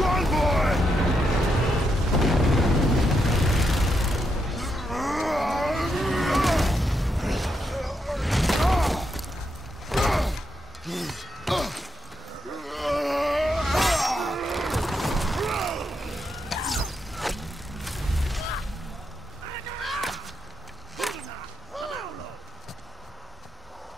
Convoy!